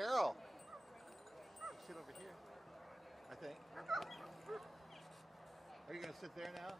Carol. Sit over here. I think. Are you gonna sit there now?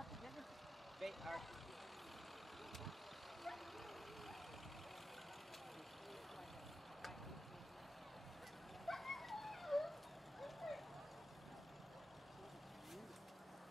Wait, Art.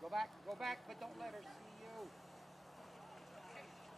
Go back, go back, but don't let her see you.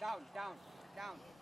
Down, down, down.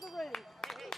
leave the hey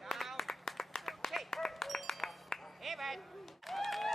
Down. Okay. Hey, bud.